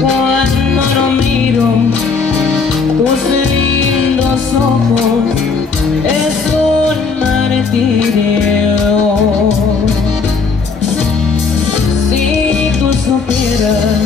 cuando no miro tus lindos ojos es un martirio si tú supieras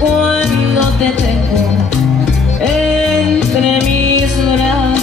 cuando te tengo entre mis brazos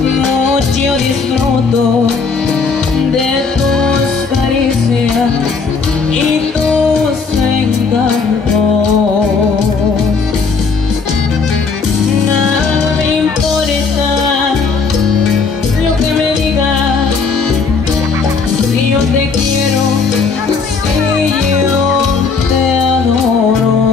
mucho disfruto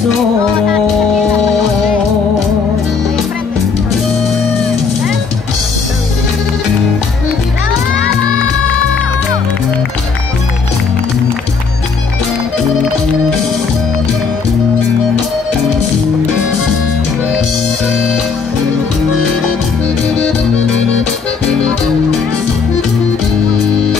soul.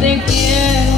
te quiero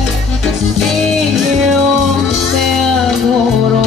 y yo te adoro.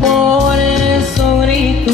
Por eso grito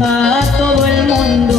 a todo el mundo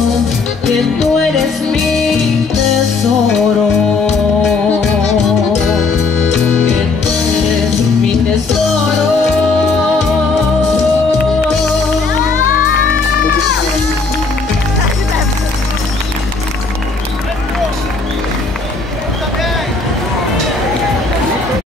que tú eres mi tesoro.